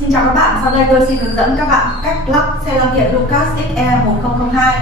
Xin chào các bạn, sau đây tôi xin hướng dẫn các bạn cách lắp xe lăn điện Lucas XE 1002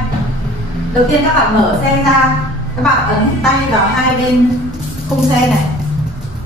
Đầu tiên các bạn mở xe ra, các bạn ấn tay vào hai bên khung xe này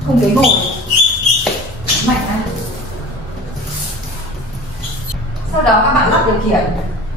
khung ghế ngồi. Mạnh ra Sau đó các bạn lắp điều khiển,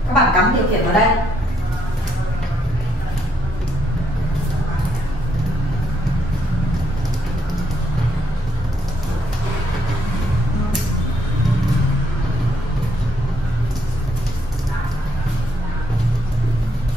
các bạn cắm điều khiển vào đây.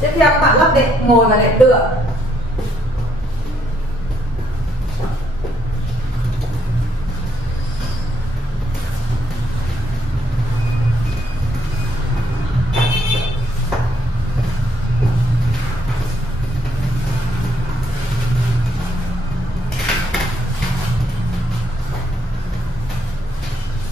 Tiếp theo các bạn lắp đệm ngồi và đệm tựa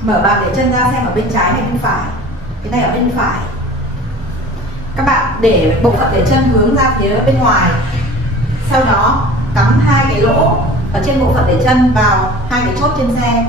mở bàn để chân ra xem ở bên trái hay bên phải. Cái này ở bên phải. Các bạn để bộ phận để chân hướng ra phía bên ngoài. Sau đó, cắm hai cái lỗ ở trên bộ phận để chân vào hai cái chốt trên xe.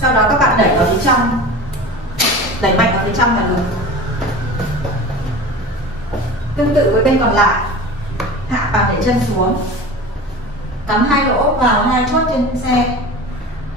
Sau đó các bạn đẩy vào phía trong. Đẩy mạnh vào phía trong là được. Tương tự với bên còn lại. Hạ bàn để chân xuống cắm hai lỗ vào hai chốt trên xe.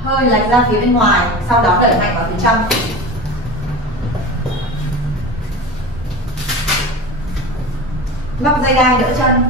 Hơi lệch ra phía bên ngoài, sau đó đẩy mạnh vào phía trong. Lắp dây gai đỡ chân.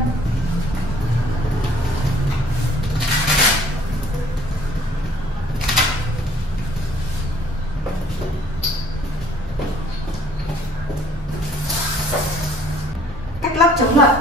Cách lắp chống lật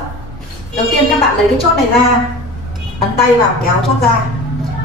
đầu tiên các bạn lấy cái chốt này ra ấn tay vào kéo thoát ra.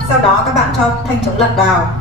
Sau đó các bạn cho thanh chống lật vào.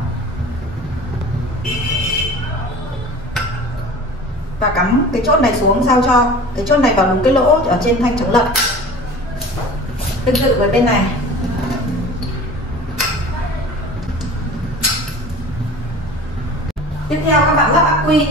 Và cắm cái chốt này xuống sao cho cái chốt này vào đúng cái lỗ ở trên thanh chống lật. Tương tự với bên này. Tiếp theo các bạn lắp ắc quy.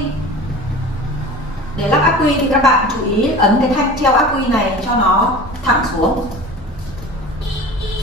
Để lắp ắc quy thì các bạn chú ý ấn cái thanh treo ắc quy này cho nó thẳng xuống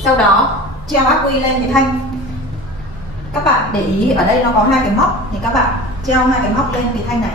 sau đó treo ắc quy lên cái thanh các bạn để ý, ở đây nó có hai cái móc. Thì các bạn treo hai cái móc lên cái thanh này.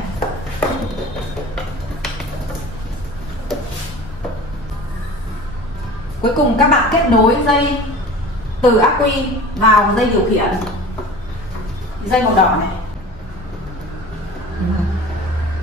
Cuối cùng các bạn kết nối dây từ ắc quy vào dây điều khiển. Dây màu đỏ này.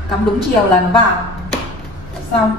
Cắm đúng chiều là nó vào. Xong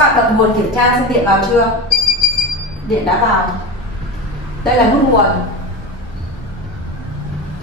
bạn bật nguồn kiểm tra xem điện vào chưa? Điện đã vào. Đây là nút nguồn.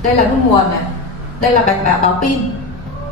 Đây là nút nguồn này. Đây là bạch bảo báo pin.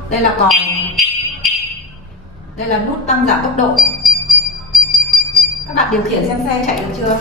Đây là còi. Đây là nút tăng giảm tốc độ. Các bạn điều khiển xem xe chạy được chưa?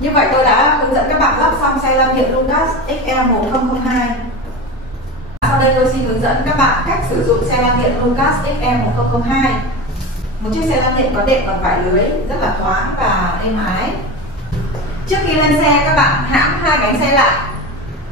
Như vậy tôi đã hướng dẫn các bạn lắp xong xe Lam điện Lucas XE1002 đây tôi xin hướng dẫn các bạn cách sử dụng xe lăn điện Lucas XE1002 Một chiếc xe lăn điện có đệm bằng vải lưới, rất là thoáng và êm ái. Trước khi lên xe, các bạn hãm hai cánh xe lại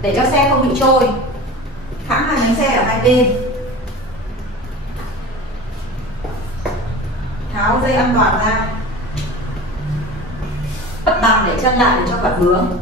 để cho xe không bị trôi. Hãm hai cánh xe ở hai bên. Tháo dây an toàn ra. Bất bằng để chân lại để cho vật vướng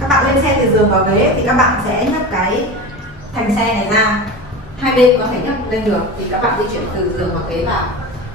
các bạn lên xe từ giường vào ghế thì các bạn sẽ nhấc cái thành xe này ra. Hai bên có thể nhấc lên được thì các bạn di chuyển từ giường vào ghế vào.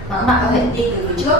Và các bạn có thể đi từ phía trước.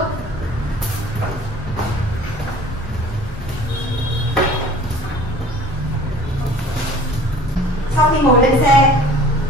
Sau khi ngồi lên xe,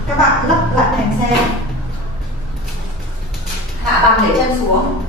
các bạn lắp lại thành xe. Hạ bàn để chân xuống.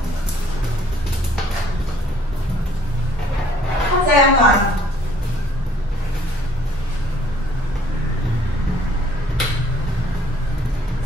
Thắt dây an toàn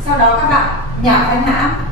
sau đó các bạn nhả thanh hãm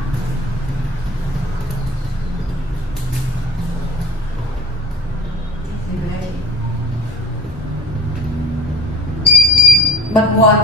bật nguồn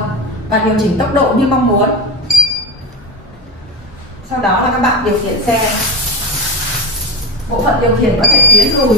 và điều chỉnh tốc độ như mong muốn. Sau đó là các bạn điều khiển xe. Bộ phận điều khiển có thể tiến lùi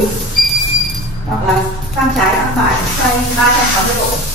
hoặc là sang trái, sang phải xoay 360 độ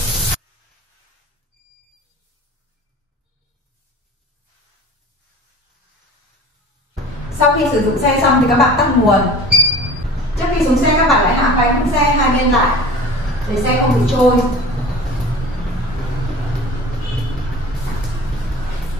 khi sử dụng xe xong thì các bạn tắt nguồn. Trước khi xuống xe, các bạn lại hạ cánh xe, hai bên lại, để xe không bị trôi.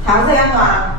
Tháo dây an toàn.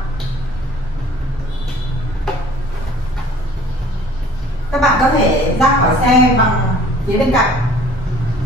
Các bạn có thể ra khỏi xe bằng phía bên cạnh.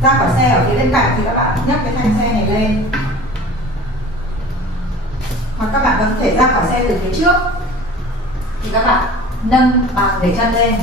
Ra khỏi xe ở phía bên cạnh thì các bạn nhấc cái thanh xe này lên. Hoặc các bạn có thể ra khỏi xe từ phía trước thì các bạn nâng bằng để chân lên.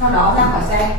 Sau đó ra khỏi xe.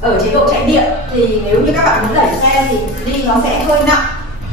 Ở chế độ chạy điện thì nếu như các bạn muốn đẩy xe thì đi nó sẽ hơi nặng.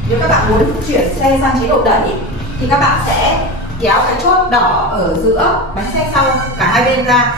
Nếu các bạn muốn chuyển xe sang chế độ đẩy thì các bạn sẽ kéo cái chốt đỏ ở giữa bánh xe sau, cả hai bên ra.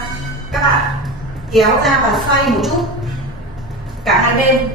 Các bạn kéo ra và xoay một chút, cả hai bên.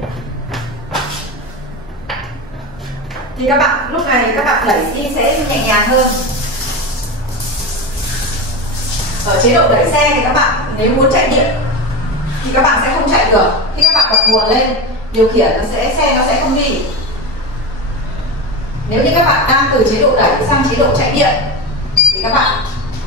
Thì các bạn, lúc này các bạn đẩy đi sẽ nhẹ nhàng hơn. Ở chế độ đẩy xe thì các bạn, nếu muốn chạy điện thì các bạn sẽ không chạy được. Khi các bạn bật nguồn lên, điều khiển nó sẽ, xe nó sẽ không đi. Nếu như các bạn đang từ chế độ đẩy sang chế độ chạy điện, thì các bạn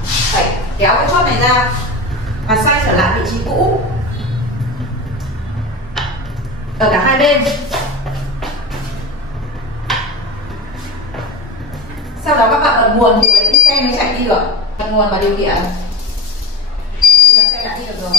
phải kéo cái chốt này ra và xoay trở lại vị trí cũ. Ở cả hai bên. Sau đó các bạn bật nguồn thì cái xe mới chạy đi được bật nguồn và điều khiển thì là xe đã đi được rồi.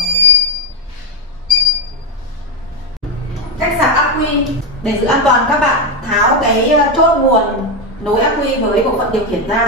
Cách sạc ắc quy. Để giữ an toàn, các bạn tháo cái ờ, chốt nguồn nối ắc quy với bộ phận điều khiển ra.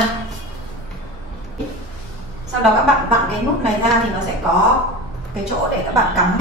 Sau đó các bạn vặn cái nút này ra thì nó sẽ có cái chỗ để các bạn cắm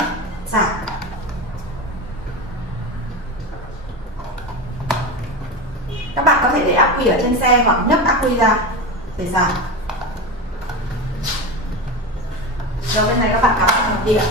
sạc. Các bạn có thể để ắc quy ở trên xe hoặc nhấc ắc quy ra. Để sạc rồi, bên này các bạn cắm vào điện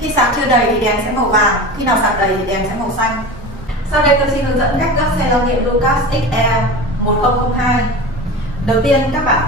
khi sạc chưa đầy thì đèn sẽ màu vàng. Khi nào sạc đầy thì đèn sẽ màu xanh. Sau đây tôi xin hướng dẫn cách gấp xe lao điện Lucas XL 1002 đầu tiên các bạn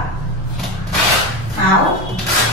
tháo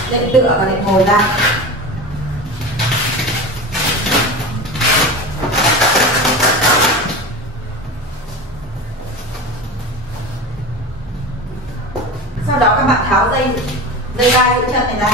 điện tựa và điện ngồi ra. Sau đó các bạn tháo dây dây gai giữ chân này ra.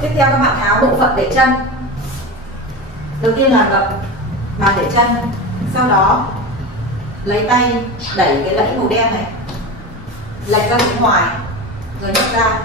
Tiếp theo các bạn tháo bộ phận để chân. Đầu tiên là gập bàn để chân, sau đó lấy tay đẩy cái lẫy màu đen này, lệch ra phía ngoài, rồi nhấc ra.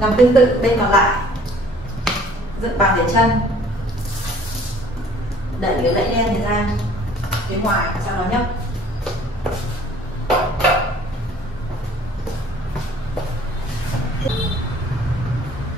Làm tương tự bên còn lại, dựng bàn để chân, đẩy cái lẫy đen này ra phía ngoài cho nó nhấc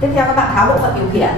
tiếp theo các bạn tháo bộ phận điều khiển.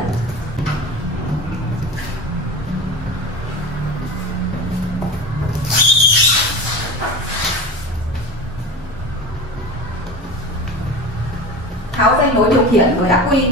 Tháo dây nối điều khiển với ắc quy.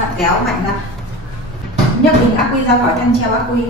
Bạn kéo mạnh ra. Nhấc bình ắc quy ra khỏi thanh treo ắc quy.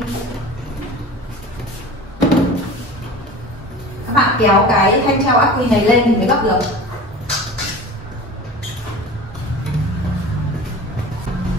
Các bạn kéo cái thanh treo ắc quy này lên thì mới gấp được.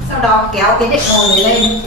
Sau đó kéo cái đệm ngồi này lên.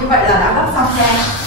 Như vậy là đã gấp xong xe